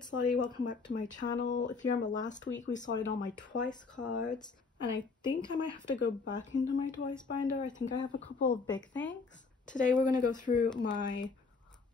it's Lottie, welcome back to my channel. If you remember last week we sorted all my twice cards and I think I might have to go back into my twice binder. I think I have a couple of big things. Today we're going to go through my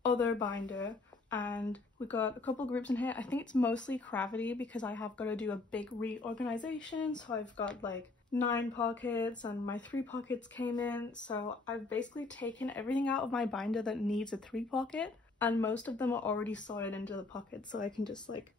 other binder and we got a couple groups in here. I think it's mostly Cravity because I have got to do a big reorganization so I've got like nine pockets and my three pockets came in so I've basically taken everything out of my binder that needs a three pocket and most of them are already sorted into the pockets so I can just like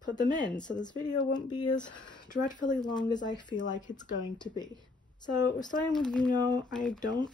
put them in so this video won't be as dreadfully long as I feel like it's going to be. So we're starting with Yunho. I don't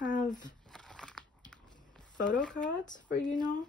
have photo cards for Yunho.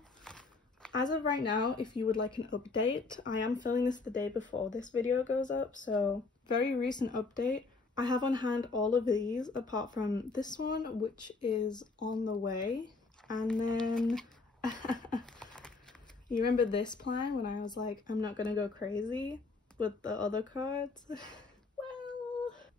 As of right now, if you would like an update, I am filming this the day before this video goes up, so very recent update. I have on hand all of these apart from this one, which is on the way. And then you remember this plan when I was like, I'm not gonna go crazy with the other cards? well,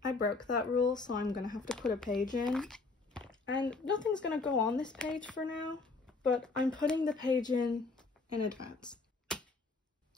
I broke that rule, so I'm gonna have to put a page in. And nothing's gonna go on this page for now, but I'm putting the page in in advance.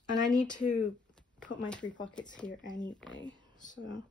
And I need to put my three pockets here anyway, so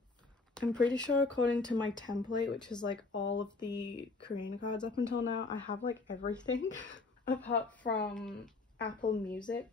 I'm pretty sure according to my template, which is like all of the Korean cards up until now, I have like everything. apart from Apple Music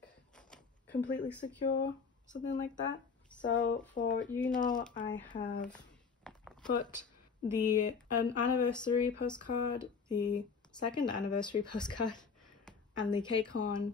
completely secure, something like that. So for you know I have put the an anniversary postcard, the second anniversary postcard, and the KCON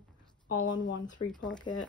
all on one three pocket.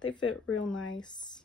They fit real nice.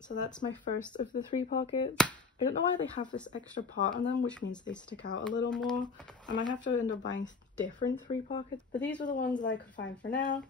So that's my first of the three pockets. I don't know why they have this extra part on them, which means they stick out a little more. I might have to end up buying different three pockets, but these were the ones that I could find for now.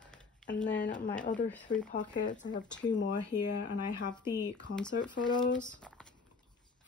And then my other three pockets, I have two more here, and I have the concert photos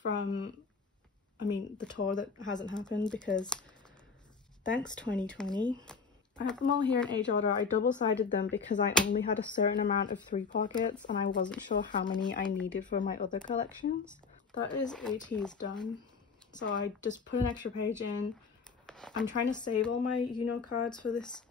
from, I mean, the tour that hasn't happened because thanks 2020. I have them all here in age order. I double-sided them because I only had a certain amount of three pockets and I wasn't sure how many I needed for my other collections. That is ATEEZ done. So I just put an extra page in. I'm trying to save all my Yunho cards for this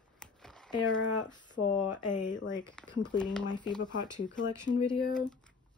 era for a like completing my Fever Part 2 collection video.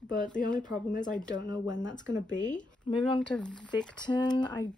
But the only problem is I don't know when that's going to be. Moving on to Victon, I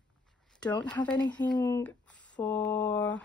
don't have anything for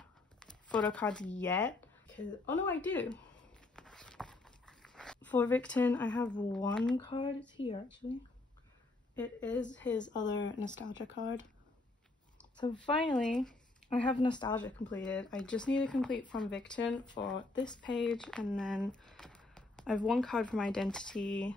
photo cards yet. Cause, Oh no, I do. For Victon, I have one card. It's here actually. It is his other nostalgia card. So finally, I have nostalgia completed. I just need to complete from Victon for this page and then I have one card from Identity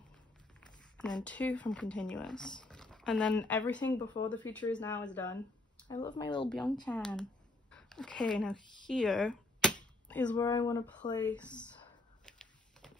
and then two from Continuous. And then everything before the future is now is done. I love my little Byung-chan. Okay, now here is where I want to place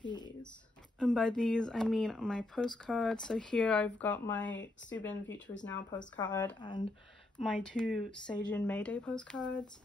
these. And by these, I mean my postcards. So here I've got my Soobin Future is Now postcard and my two Sejun Mayday postcards.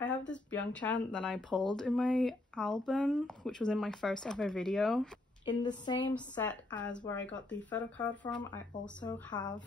I have this Byung-chan that I pulled in my album, which was in my first ever video. In the same set as where I got the photo card from, I also have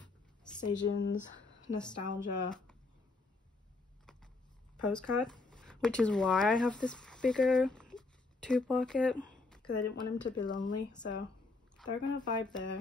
Sejun's Nostalgia postcard, which is why I have this bigger two pocket because I didn't want him to be lonely. So they're gonna vibe there.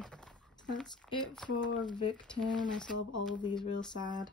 That's it for Victon. I still have all of these real sad.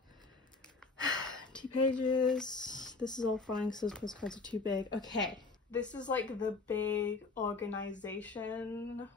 Two pages. This is all fine because those postcards are too big. Okay. This is like the big organization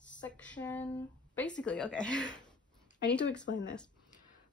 section. Basically, okay. I need to explain this.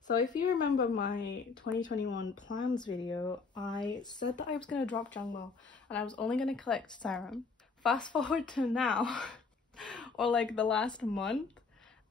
So if you remember my 2021 plans video, I said that I was going to drop Jungmo and I was only going to collect Serim fast forward to now or like the last month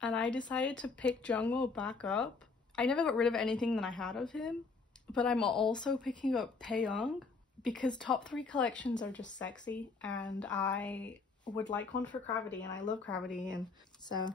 and I decided to pick Jungmo back up. I never got rid of anything that I had of him, but I'm also picking up Taeyoung because top three collections are just sexy and I would like one for Cravity and I love Cravity and so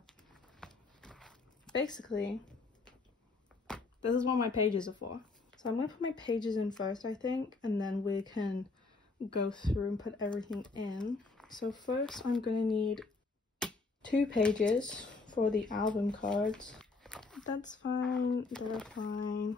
basically this is what my pages are for. So I'm to put my pages in first I think and then we can go through and put everything in. So first I'm going to need two pages for the album cards. That's fine, they're fine.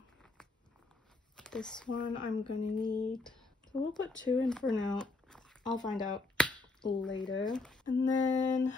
This one I'm going to need, so we'll put two in for now. I'll find out later. And then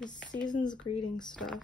the season's greeting stuff.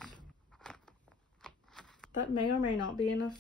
That may or may not be enough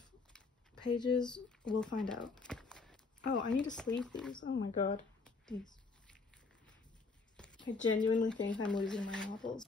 pages. We'll find out. Oh, I need to sleeve these. Oh my god. These. I genuinely think I'm losing my novels.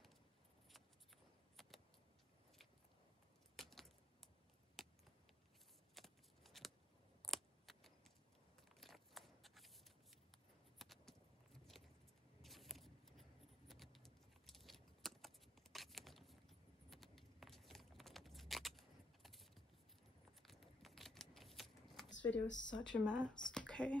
This video is such a mess. Okay,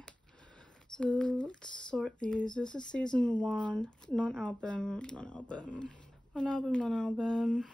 so let's sort these. This is season one, non-album, non-album, non-album, non-album.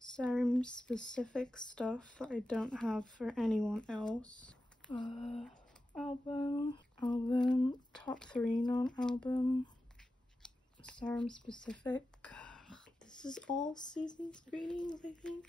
Serim specific stuff that I don't have for anyone else. Uh, album, album, top three non-album, Serim specific. This is all season's greetings, I think.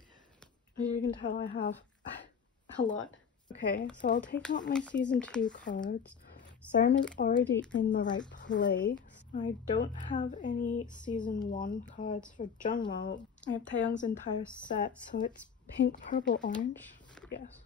As you can tell, I have a lot Okay, so I'll take out my season two cards. Serim is already in the right place. I don't have any season one cards for Jungmo. I have Taehyung's entire set, so it's pink, purple, orange. Yes.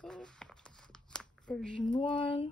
So, version one,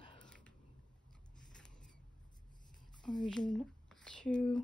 version two,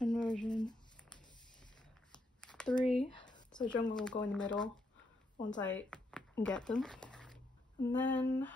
and version three. So Jungmo will go in the middle once I get them. And then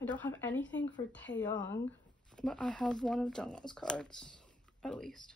I don't have anything for Taeyoung, but I have one of Jungmo's cards, at least.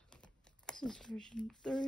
This is version 3.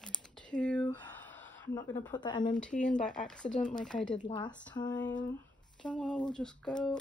Version 2. I'm not going to put the MMT in by accident like I did last time. Jungmo will just go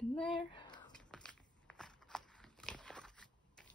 in there.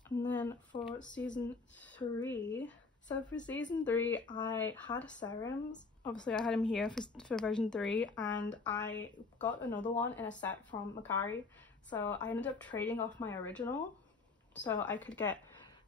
And then for season 3, so for season three, I had Serim's. Obviously, I had them here for, for version three, and I got another one in a set from Mercari. So I ended up trading off my original so I could get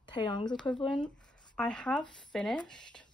Taeyoung's equivalent. I have finished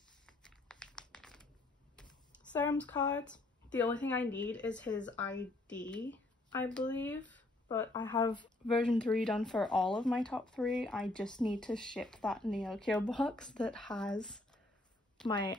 Serim's cards. The only thing I need is his ID, I believe but I have version 3 done for all of my top 3. I just need to ship that Neokyo box that has my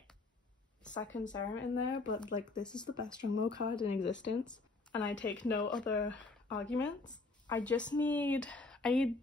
second Serim in there, but like this is the best Jungmo card in existence and I take no other arguments. I just need, I need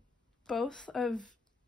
both of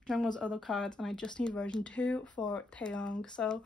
Jungmo's other cards and I just need version 2 for Taeyoung. So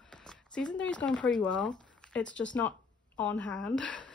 season 3 is going pretty well. It's just not on hand,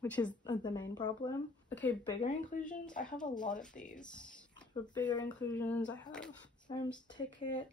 which is uh, the main problem. Okay, bigger inclusions. I have a lot of these. For bigger inclusions, I have Sam's Ticket,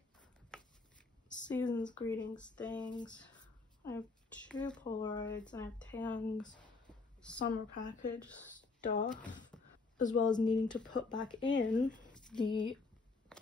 Season's Greetings Things. I have two Polaroids, I have Taeyoung's summer package stuff, as well as needing to put back in the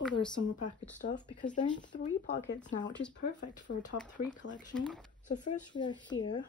other summer package stuff because they're in three pockets now, which is perfect for a top three collection. So first we are here,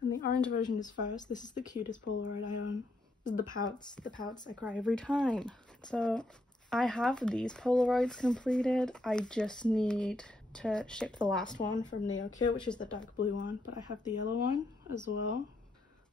and the orange version is first. This is the cutest Polaroid I own. The pouts the pouts i cry every time. So i have these polaroids completed. I just need to ship the last one from neokyo which is the dark blue one but i have the yellow one as well.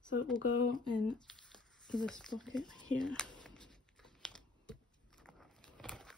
So it will go in this bucket here.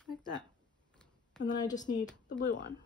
Like that. And then i just need the blue one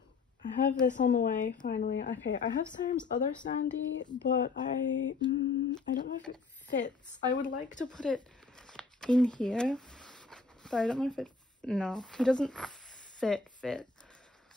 I have this on the way finally. Okay, I have Sam's other Sandy, but I mm, I don't know if it fits. I would like to put it in here, but I don't know if it, no, it doesn't fit fit.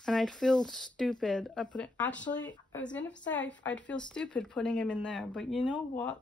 And I'd feel stupid. I put it, actually, I was gonna say I'd feel stupid putting him in there, but you know what?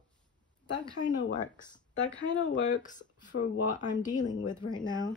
That kind of works. That kind of works for what I'm dealing with right now.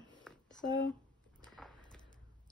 So,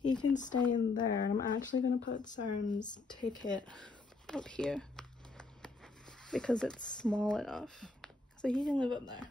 he can stay in there. And I'm actually gonna put Serim's ticket up here because it's small enough so he can live up there.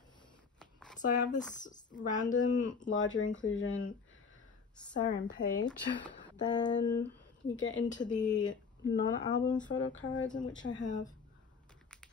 So I have this random larger inclusion Serim page. then we get into the non-album photo cards in which I have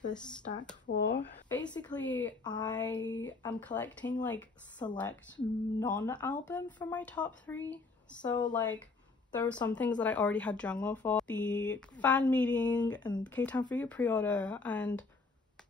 this stack for. Basically, I am collecting like select non-album for my top three. So like there were some things that I already had Jungmo for. The fan meeting and K-Town for You pre-order and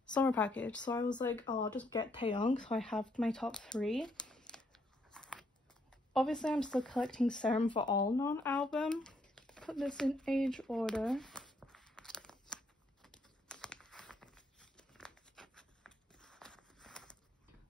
summer package. So I was like, oh, I'll just get Taeyoung. So I have my top three. Obviously, I'm still collecting Serim for All non-album. Put this in age order.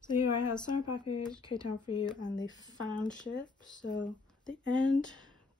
So here I have Summer Package, K-Town for You, and the fan ship. So the end,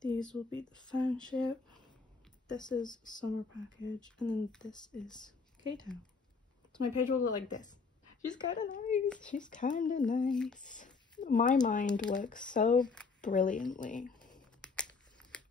these will be the fan ship. This is Summer Package, and then this is K-Town. So my page will look like this. She's kind of nice. She's kind of nice. My mind works so brilliantly,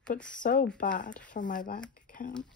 but so bad for my bank account.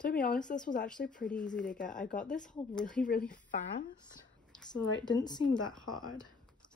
To be honest, this was actually pretty easy to get. I got this whole really, really fast so it didn't seem that hard.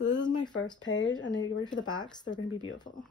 So this is my first page and I get ready for the backs. They're going to be beautiful.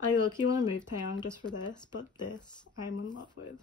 I look you want to move Taeyoung just for this, but this I'm in love with.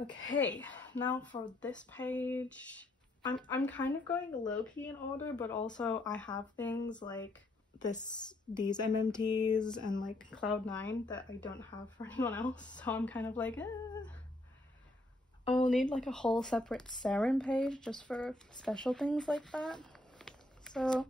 Okay, now for this page, I'm, I'm kind of going low-key in order, but also I have things like this these MMTs and like Cloud9 that I don't have for anyone else, so I'm kind of like, eh. I'll need like a whole separate Serim page just for special things like that. So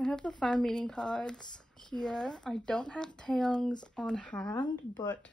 I have the fan meeting cards here. I don't have Taeyoung's on hand, but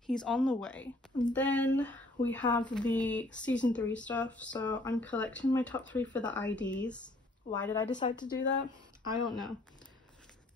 he's on the way. And then we have the season three stuff. So I'm collecting my top three for the IDs. Why did I decide to do that? I don't know.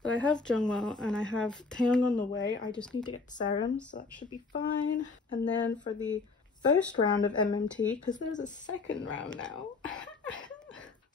But I have Jungmo and I have Taeyoung on the way. I just need to get Serim's, so that should be fine. And then for the first round of MMT because there's a second round now.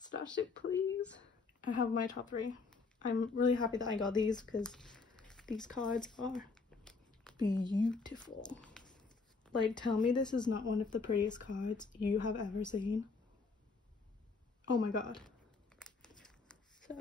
Starship, please. I have my top three. I'm really happy that I got these because these cards are beautiful. Like, tell me this is not one of the prettiest cards you have ever seen. Oh my god. So,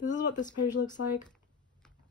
this is what this page looks like.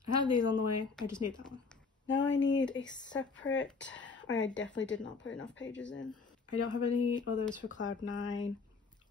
I have these on the way. I just need that one. Now I need a separate I definitely did not put enough pages in. I don't have any others for Cloud9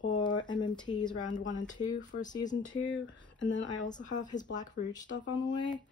or MMT's round 1 and 2 for season 2. And then I also have his Black Rouge stuff on the way,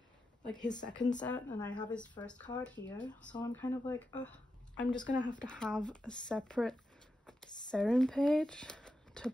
like his second set, and I have his first card here. So I'm kind of like, ugh, I'm just gonna have to have a separate Serim page to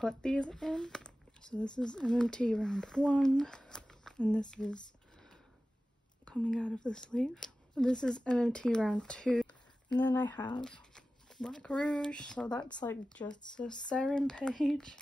put these in. So this is MMT round 1, and this is coming out of the sleeve. This is MMT round two. And then I have Black Rouge, so that's like just a Serim page.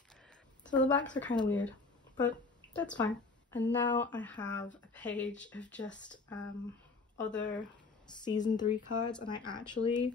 So the backs are kind of weird, but that's fine. And now I have a page of just um, other season three cards and I actually,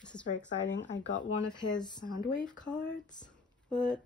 this is very exciting, I got one of his Soundwave cards, but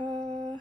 uh,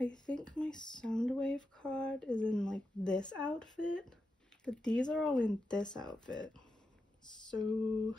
I think my Soundwave card is in like this outfit. But these are all in this outfit. So,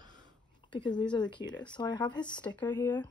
because these are the cutest. So I have his sticker here.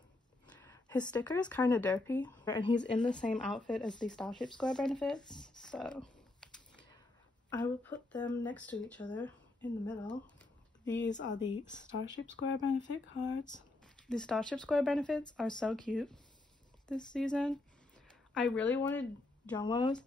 His sticker is kind of derpy. And he's in the same outfit as the Starship Square benefits. So, I will put them next to each other in the middle. These are the Starship Square benefit cards. The Starship Square benefits are so cute this season. I really wanted Jungmo's,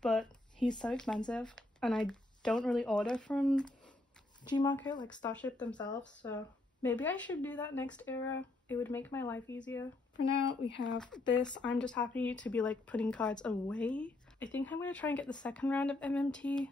but he's so expensive and I don't really order from Gmarket, like Starship themselves, so maybe I should do that next era. It would make my life easier. For now, we have this. I'm just happy to be like putting cards away. I think I'm going to try and get the second round of MMT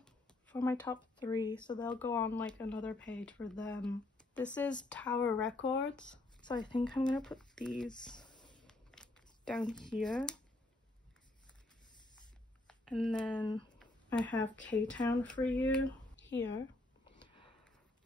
for my top three, so they'll go on like another page for them. This is Tower Records, so I think I'm going to put these down here. And then I have K-Town for you here.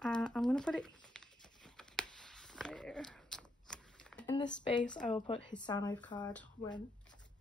Uh, I'm gonna put it there. In this space, I will put his Soundwave card when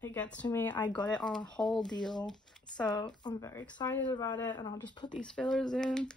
it gets to me. I got it on a whole deal, so I'm very excited about it, and I'll just put these fillers in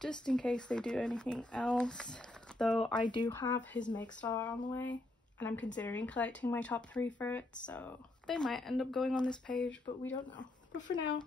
just in case they do anything else. Though I do have his Make Star on the way, and I'm considering collecting my top three for it, so they might end up going on this page, but we don't know. But for now,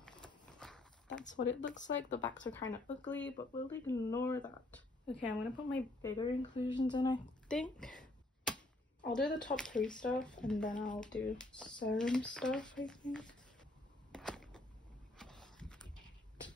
that's what it looks like. The backs are kind of ugly, but we'll ignore that. Okay, I'm gonna put my bigger inclusions in, I think. I'll do the top three stuff and then I'll do Serim stuff, I think.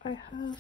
I have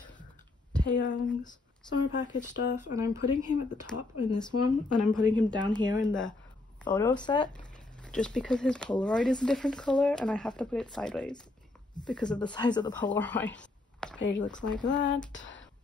Taeyoung's summer package stuff and I'm putting him at the top in this one and I'm putting him down here in the photo set just because his Polaroid is a different color and I have to put it sideways because of the size of the Polaroid. Page looks like that.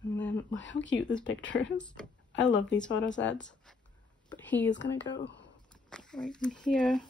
And then, look how cute this picture is. I love these photo sets. But he is gonna go right in here.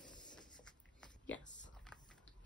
Yes.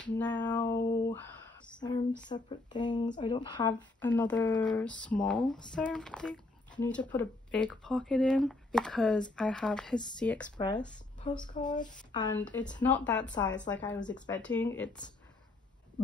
Now, Serim separate things. I don't have another small Serim thing. I need to put a big pocket in because I have his C Express postcard and it's not that size like I was expecting. It's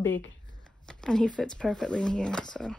big and he fits perfectly in here so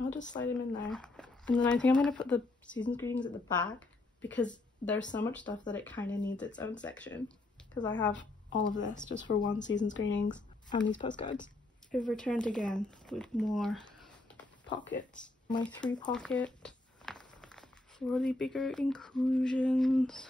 I'll just slide him in there and then I think I'm going to put the season's greetings at the back because there's so much stuff that it kind of needs its own section because I have all of this just for one season's greetings and these postcards. I've returned again with more pockets. My three pocket for the bigger inclusions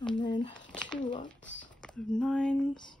and then two lots of nines.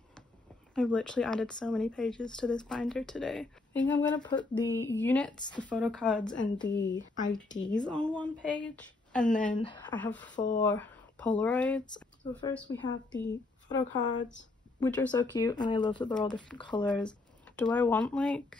I've literally added so many pages to this binder today. I think I'm gonna put the units, the photo cards, and the IDs on one page. And then I have four Polaroids. So first we have the photo cards, which are so cute and I love that they're all different colors. Do I want like,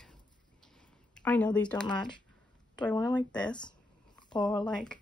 I know these don't match. Do I want it like this or like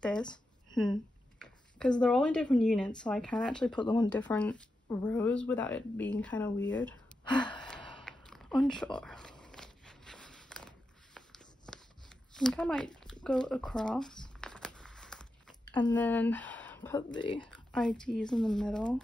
this? Hmm because they're all in different units so I can actually put them on different rows without it being kind of weird. Unsure. I think I might go across and then put the IDs in the middle.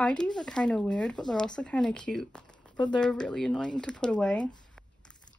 IDs are kind of weird but they're also kind of cute but they're really annoying to put away.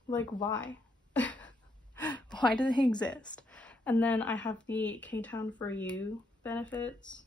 Like why? why do they exist? And then I have the K-Town for You benefits,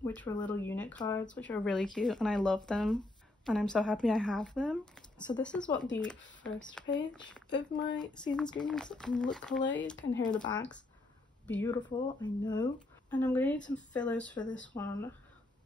which were little unit cards, which are really cute and I love them. And I'm so happy I have them. So this is what the first page of my Season's Greetings look like. And here are the backs. Beautiful, I know. And I'm going to need some fillers for this one.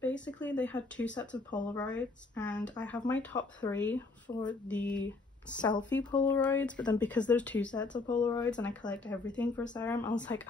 Basically, they had two sets of Polaroids and I have my top three for the selfie Polaroids, but then because there's two sets of Polaroids and I collect everything for Serim, I was like,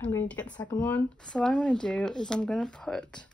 I'm going to get the second one. So what I'm going to do is I'm going to put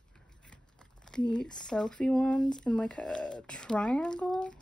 the selfie ones in like a triangle.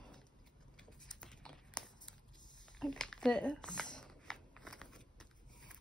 Like this.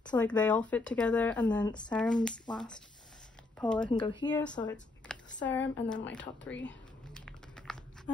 So like they all fit together and then Serim's last polar can go here. So it's Serim and then my top three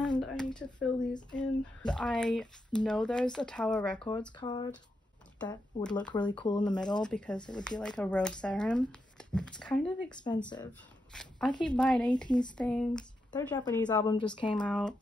and I need to fill these in. I know there's a Tower Records card that would look really cool in the middle because it would be like a rose Serim. It's kind of expensive. I keep buying ATEEZ things. Their Japanese album just came out.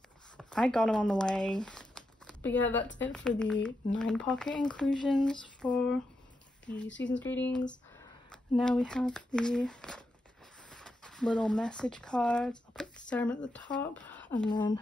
I got them on the way. But yeah, that's it for the nine pocket inclusions for the season's greetings. Now we have the little message cards. I'll put the Serim at the top and then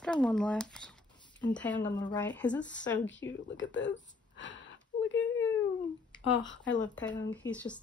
strong one left and Taeyoung on the right. His is so cute. Look at this. Look at him. Oh, I love Taeyoung. He's just,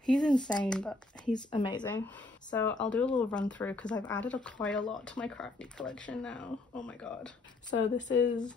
he's insane, but he's amazing. So I'll do a little run through because I've added a, quite a lot to my Cravity collection now. Oh my god. So this is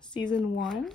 season one,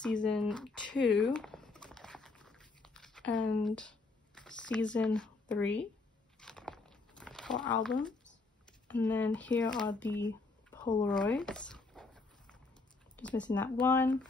season two, and season three albums. And then here are the Polaroids. Just missing that one.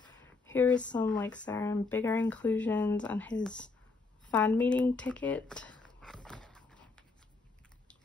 Here is some like Serim bigger inclusions and his fan meeting ticket.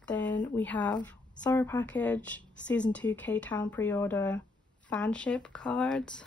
Then we have Summer Package, Season 2 K-Town pre-order, fanship cards,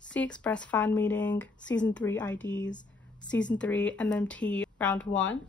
C Express fan meeting, Season 3 IDs, Season 3 MMT round 1.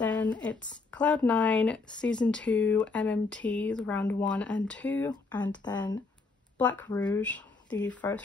Then it's Cloud9, Season 2, MMTs, Round 1 and 2, and then Black Rouge, the first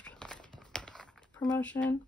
promotion.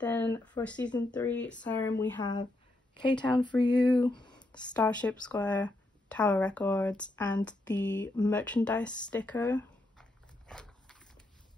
Then for Season 3, Serim, we have K-Town For You, Starship Square, Tower Records, and the merchandise sticker.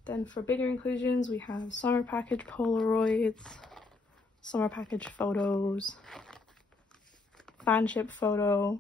Then for bigger inclusions, we have Summer Package Polaroids, Summer Package Photos, fanship photo,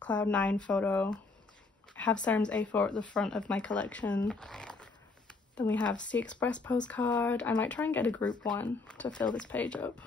Cloud9 photo. I have Serim's A4 at the front of my collection. Then we have C Express postcard. I might try and get a group one to fill this page up.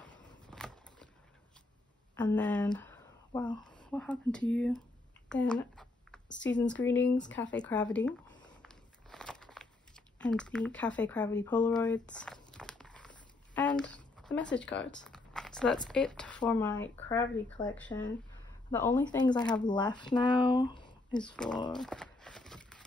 And then, wow, what happened to you? Then Season's Greetings, Cafe Cravity. And the Cafe Cravity Polaroids. And the message cards. So that's it for my Cravity collection. The only things I have left now is for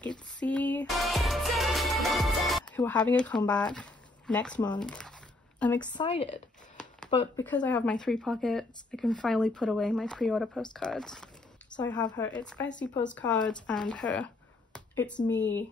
Itzy, who are having a comeback next month. I'm excited, but because I have my three pockets, I can finally put away my pre-order postcards. So I have her It's Icy postcards and her It's Me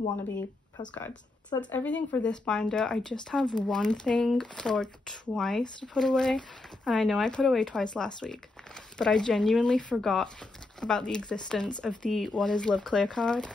wannabe postcards. So that's everything for this binder. I just have one thing for twice to put away. And I know I put away twice last week, but I genuinely forgot about the existence of the What is Love clear card.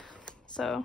So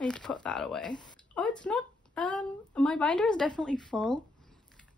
I need to put that away. Oh, it's not, um, my binder is definitely full.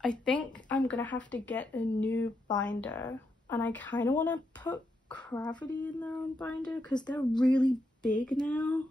I think I'm gonna have to get a new binder and I kind of want to put Cravity in their own binder because they're really big now.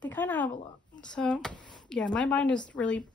They kind of have a lot. So yeah, my binder's really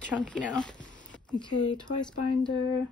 chunky now. Okay, twice binder.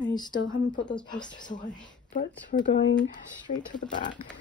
I still haven't put those posters away. But we're going straight to the back.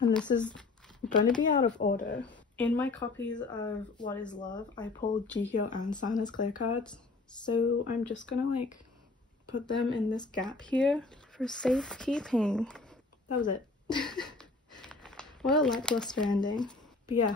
And this is going to be out of order. In my copies of What is Love, I pulled Jihyo and Sana's clear cards. So I'm just gonna like put them in this gap here for safekeeping. That was it. what a lackluster ending. But yeah,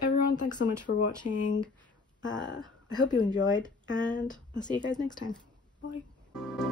everyone, thanks so much for watching. Uh, I hope you enjoyed and I'll see you guys next time. Bye.